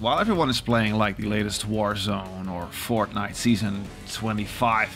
while everyone is playing like the latest Warzone or Fortnite Season 25,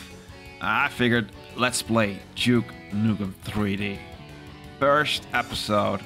I figured let's play Duke Nukem 3D. First episode,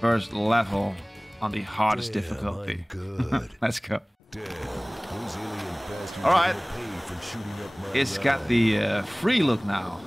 first level on the hardest Damn, difficulty. Good. let's go. Damn, those alien bastards All right. gotta pay for shooting up my It's got the uh, free look now.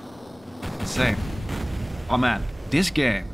Same. Oh man, this game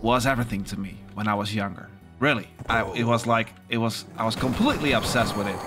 was everything to me when I was younger. Really, I, it was like it was. I was completely obsessed with it,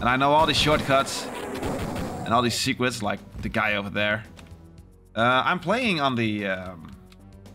and I know all the shortcuts and all these secrets, like the guy over there. Uh, I'm playing on the. Um,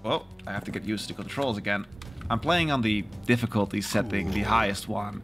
well, I have to get used to the controls again. I'm playing on the difficulty setting, the highest one.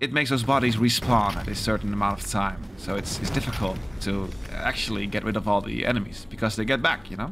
It makes those bodies respawn at a certain amount of time, so it's, it's difficult to actually get rid of all the enemies because they get back, you know.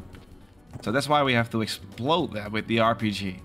So that's why we have to explode them with the RPG.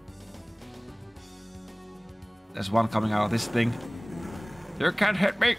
There's one coming out of this thing. You can't hit me!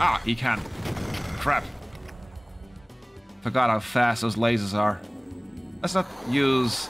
Ah, he can. Crap. Forgot how fast those lasers are. Let's not use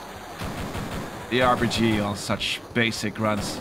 the RPG on such basic runs.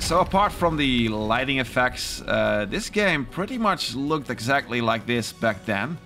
So apart from the lighting effects, uh, this game pretty much looked exactly like this back then.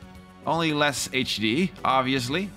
Only less HD, obviously.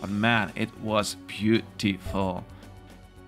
But man, it was beautiful.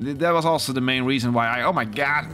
That was also the main reason why I, oh my god,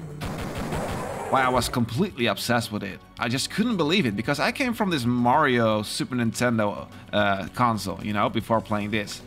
why I was completely obsessed with it. I just couldn't believe it because I came from this Mario Super Nintendo uh, console, you know, before playing this.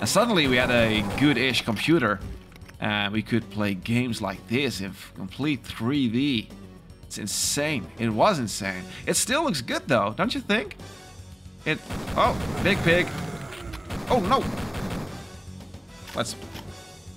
And suddenly we had a good-ish computer and we could play games like this in complete 3D. It's insane. It was insane. It still looks good though, don't you think? It. Oh, big pig. Oh no. Let's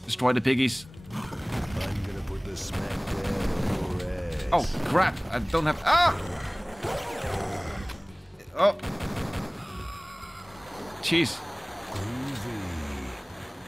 destroy the piggies. I'm gonna put the smack down on your ass. Oh crap! I don't have. Ah! Oh. Jeez.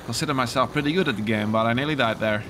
Consider myself pretty good at the game, but I nearly died there.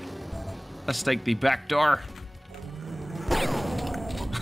Let's take the back door.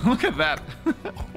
Look at that.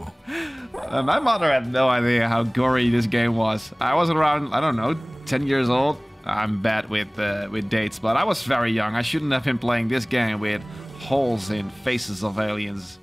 Uh, my mother had no idea how gory this game was. I was around, I don't know, 10 years old. I'm bad with uh, with dates, but I was very young. I shouldn't have been playing this game with holes in faces of aliens.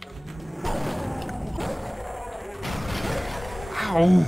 Ow!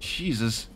Jesus.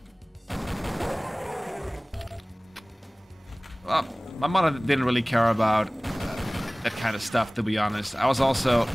Well, my mother didn't really care about uh, that kind of stuff, to be honest. I was also...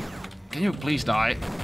Can you please die? Die!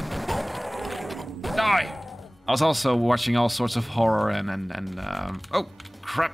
I was also watching all sorts of horror and... and, and um, oh, crap.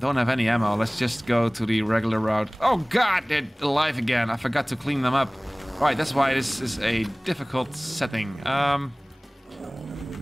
Don't have any ammo. Let's just go to the regular route. Oh god, they're alive again. I forgot to clean them up. Alright, that's why this is a difficult setting. Um...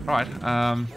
Alright, um...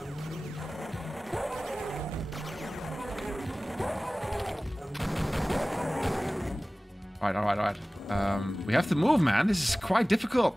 Alright, alright, alright. Um, we have to move, man. This is quite difficult.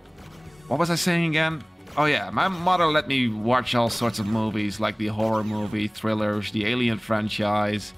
What was I saying again? Oh yeah, my mother let me watch all sorts of movies, like the horror movie, thrillers, the Alien franchise,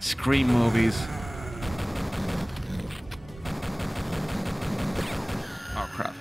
Scream movies. Oh crap.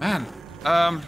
Man, um...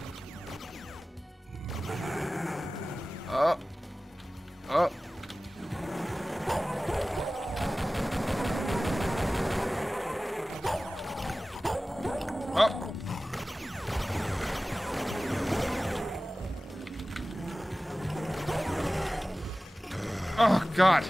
God.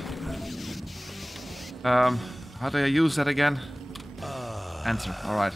Um, how do I use that again? Answer. All right.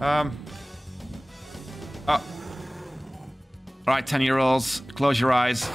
Um. Oh. All right, ten-year-olds, close your eyes.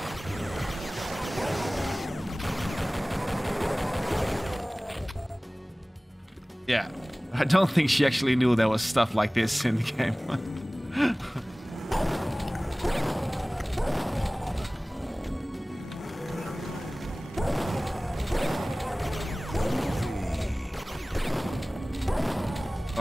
Yeah, I don't think she actually knew there was stuff like this in the game.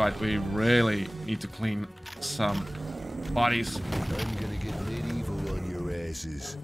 We really need to clean some bodies. I'm gonna get medieval on your asses.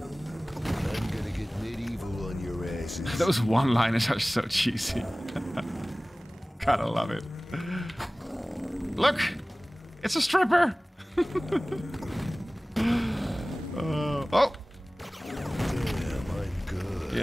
I'm gonna get medieval on your asses. Those one-liners are so cheesy. Gotta love it. Look! It's a stripper! oh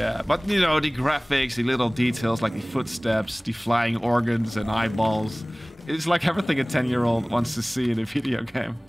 Yeah, but you know, the graphics, the little details like the footsteps, the flying organs and eyeballs. It's like everything a 10 year old wants to see in a video game.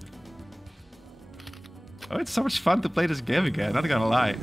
Oh, it's so much fun to play this game again, not gonna lie.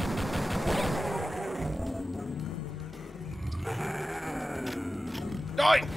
Die!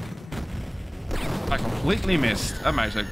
I completely missed. Amazing.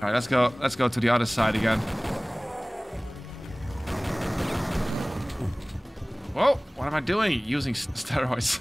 Alright, let's go let's go to the other side again. Whoa, what am I doing? Using steroids.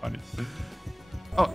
Funny. Oh.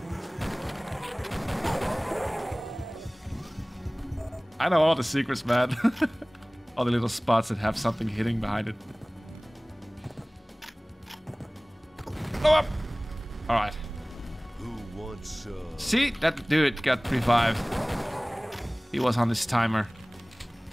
I know all the secrets, man. all the little spots that have something hidden behind it. Go up! Alright. Who wants some? See, that dude got revived. He was on this timer.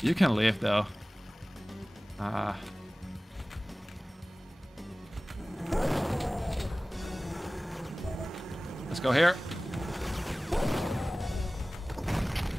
You can live though. Uh, let's go here.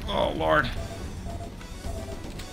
Oh lord.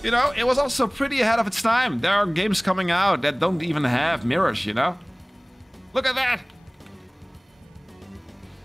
You know, it was also pretty ahead of its time. There are games coming out that don't even have mirrors, you know? Look at that!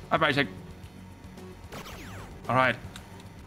Hi, Basic. Alright.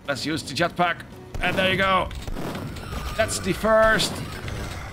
Let's use the jetpack. And there you go. That's the first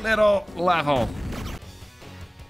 little level.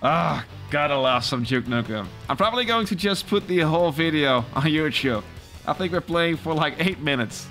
Ah, gotta love some Duke Nukem. I'm probably going to just put the whole video on YouTube. I think we're playing for like 8 minutes.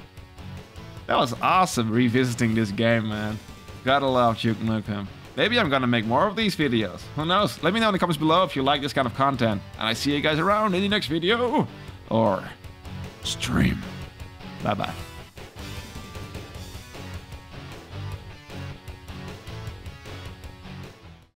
That was awesome revisiting this game, man. Gotta love Duke Nukem. Maybe I'm gonna make more of these videos. Who knows? Let me know in the comments below if you like this kind of content. And I see you guys around in the next video. Or stream. Bye bye.